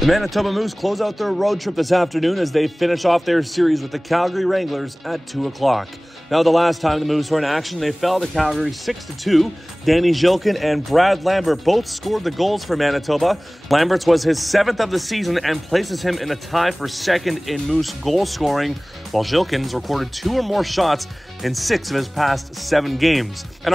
The Manitoba Moose close out their road trip this afternoon as they finish off their series with the Calgary Wranglers at 2 o'clock. Now, the last time the Moose were in action, they fell to Calgary 6 2. Danny Zhilkin and Brad Lambert both scored the goals for Manitoba. Lambert's was his seventh of the season and places him in a tie for second in Moose goal scoring, while Zhilkin's recorded two or more shots in six of his past seven games. And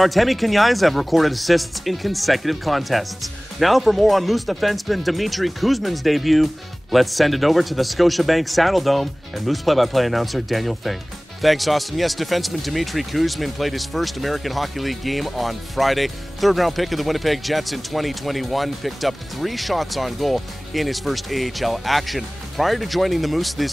Artemi Kniazev recorded assists in consecutive contests. Now, for more on Moose defenseman Dmitry Kuzmin's debut, let's send it over to the Scotiabank Saddledome and Moose play by play announcer Daniel Fink. Thanks, Austin. Yes, defenseman Dmitry Kuzmin played his first American Hockey League game on Friday. Third round pick of the Winnipeg Jets in 2021, picked up three shots on goal in his first AHL action. Prior to joining the Moose this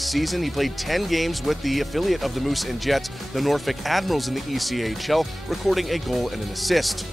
season, he played 10 games with the affiliate of the Moose and Jets, the Norfolk Admirals in the ECHL, recording a goal and an assist.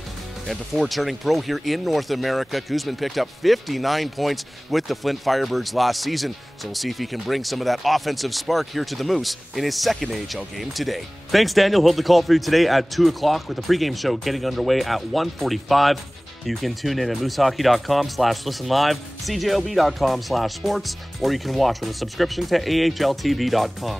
And before turning pro here in North America, Kuzmin picked up 59 points with the Flint Firebirds last season. So we'll see if he can bring some of that offensive spark here to the Moose in his second AHL game today. Thanks, Daniel. Hold the call for you today at 2 o'clock with the pregame show getting underway at 145. You can tune in at moosehockey.com slash listen live, cjob.com slash sports, or you can watch with a subscription to ahltv.com.